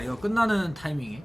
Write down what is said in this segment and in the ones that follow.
자 이거 끝나는 타이밍에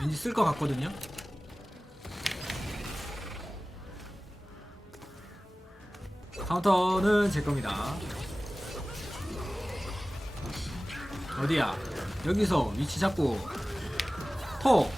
왠지 쓸 것 같거든요? 카운터는 제 겁니다. 어디야? 여기서 위치 잡고 톡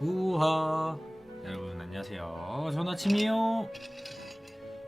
우하 여러분 안녕하세요. 좋은 아침이에요.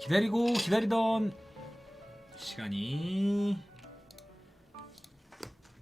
기다리고 기다리던 시간이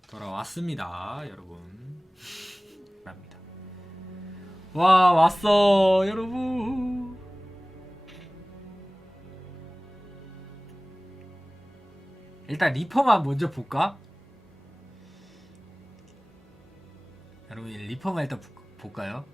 돌아왔습니다 여러분. 랍니다. 와 왔어 여러분. 일단 리퍼만 먼저 볼까? 여러분 리퍼만 일단 보- 볼까요?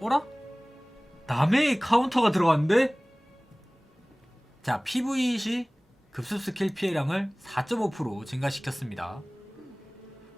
어라? 남의 카운터가 들어갔는데? 자, PV 시 급습 스킬 피해량을 4.5% 증가시켰습니다.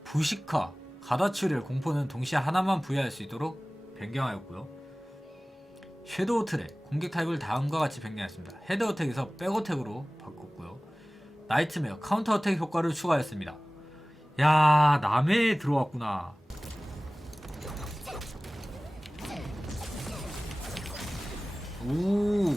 부식화, 가다출혈, 공포는 동시에 하나만 부여할 수 있도록 변경하였고요. 섀도우 트랙, 공격 타입을 다음과 같이 변경했습니다. 헤드 어택에서 백 어택으로 바꿨고요. 나이트메어, 카운터 어택 효과를 추가했습니다. 야, 남해 들어왔구나. 오.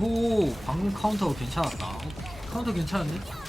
오호, 방금 카운터 괜찮았다. 어, 카운터 괜찮은데?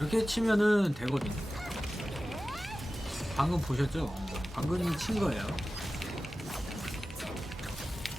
이렇게 치면은 되거든요. 방금 보셨죠? 방금 친 거예요.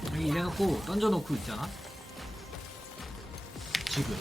여기 이래놓고 던져놓고 있잖아? 지금.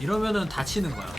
이러면은 다 치는 거야.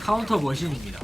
카운터 머신입니다.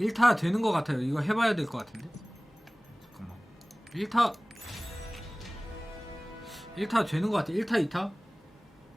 1타 되는 것 같아요. 이거 해봐야 될 것 같은데? 잠깐만. 1타 1타 되는 것 같아. 1타, 2타?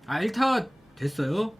아, 1타 됐어요?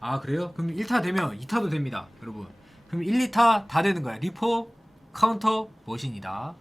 아, 그래요? 그럼 1타 되면 2타도 됩니다. 여러분. 그럼 1, 2타 다 되는 거야. 리퍼, 카운터, 머신이다.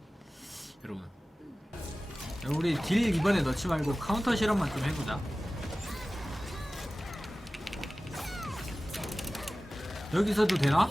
여러분. 우리 딜 이번에 넣지 말고 카운터 실험만 좀 해보자. 여기서도 되나?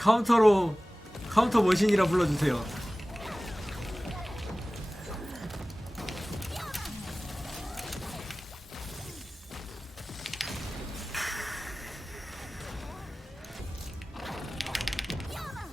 카운터로 카운터 머신이라 불러주세요.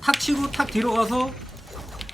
탁 치고 탁 뒤로 가서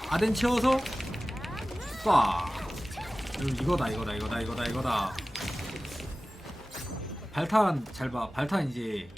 아덴 채워서 빠 여러분, 이거다 이거다 이거다 이거다 이거다. 발탄 잘봐. 발탄 이제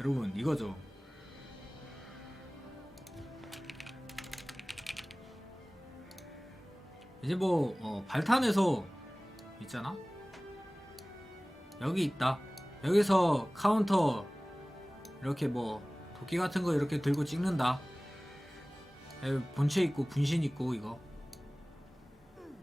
여러분 이거죠. 이제 뭐 어, 발탄에서 있잖아? 여기 있다. 여기서 카운터 이렇게 뭐 도끼 같은 거 이렇게 들고 찍는다. 에, 본체 있고 분신 있고 이거.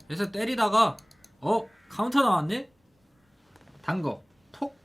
그래서 때리다가 어 카운터 나왔네? 단거. 톡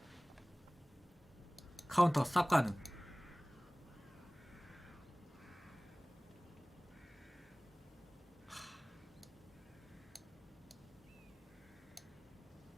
카운터 싹 가능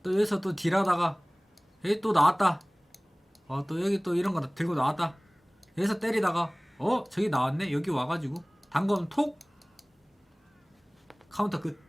또 여기서 또 딜하다가 여기 또 나왔다. 어 또 여기 또 이런 거 들고 나왔다. 여기서 때리다가 어 저기 나왔네. 여기 와가지고. 단검 톡. 카운터 끝.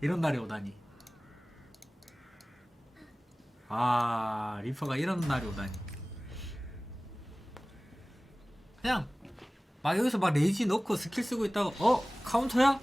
이런 날이 오다니 아 리퍼가 이런 날이 오다니 그냥 막 여기서 막 레이지 넣고 스킬 쓰고 있다가 어 카운터야?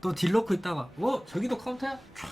또 딜 넣고 있다가 어 저기도 카운터야? 촤.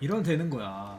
이러면 되는 거야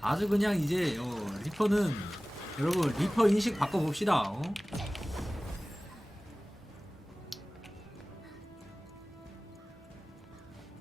아주 그냥 이제 어, 리퍼는 여러분 리퍼 인식 바꿔봅시다 어?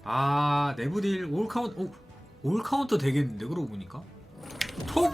아 내부 딜 올 카운트 오, 올 카운터 되겠는데 그러고 보니까? 톡!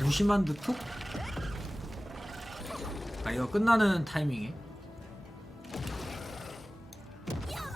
무심한 듯 톡? 아 이거 끝나는 타이밍에.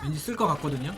왠지 쓸 것 같거든요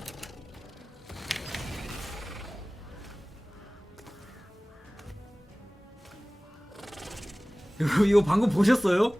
이거, 이거 방금 보셨어요?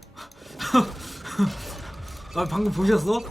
아 방금 보셨어?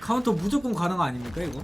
카운터 무조건 가능 아닙니까 이거?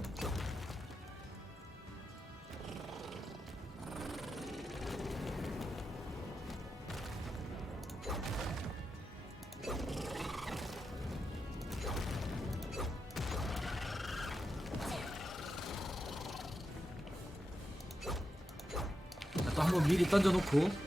자, 또 한번 미리 던져놓고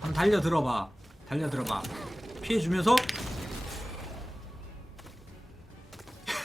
한번 달려 들어봐. 달려 들어봐. 피해 주면서.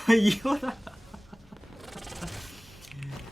이거라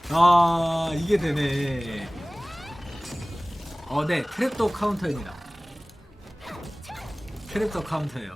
아 이게 되네. 어네. 트랩도 카운터입니다. 트랩도 카운터예요.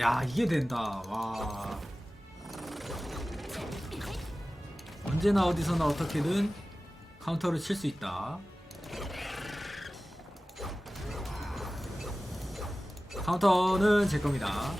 야 이게 된다. 와. 언제나 어디서나 어떻게든 카운터를 칠 수 있다 카운터는 제 겁니다.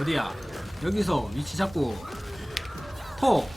어디야? 여기서 위치 잡고 톡!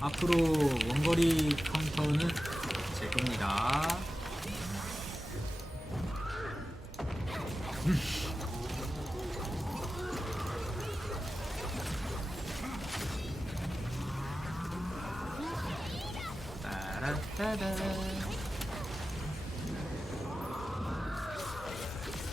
앞으로 원거리 카운터는 제 겁니다.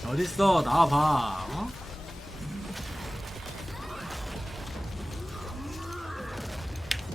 어딨어 나와봐 어?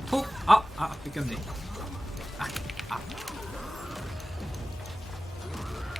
톡! 아! 아 뺏겼네 아! 아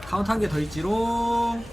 카운트 한 개 더 있지롱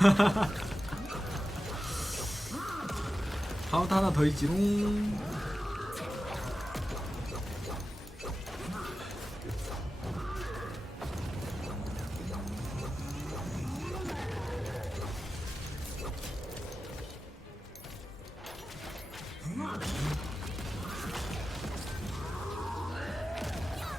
카운트 하나 더 있지롱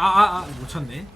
아아아 못 쳤네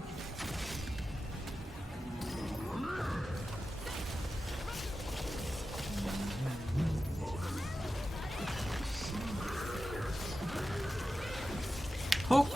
톡!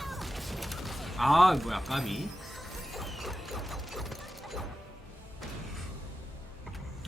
아 뭐야 까비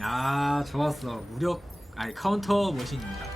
아 좋았어. 무력 아니 카운터 머신입니다.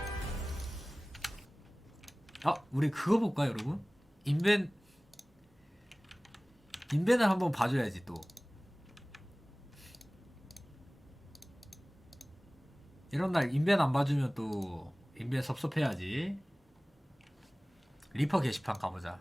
아 우리 그거 볼까 여러분? 인벤 인벤을 한번 봐줘야지 또. 이런 날 인벤 안 봐주면 또 인벤 섭섭해야지. 리퍼 게시판 가보자.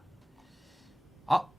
아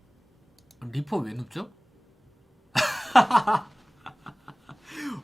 리퍼 왜 눕죠?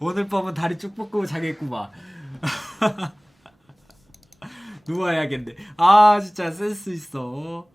오늘 밤은 다리 쭉 뻗고 자겠구만. 누워야겠네. 아 진짜 센스 있어.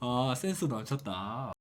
아 센스 넘쳤다.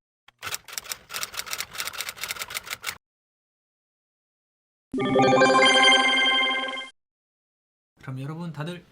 그럼 여러분 다들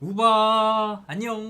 우바 안녕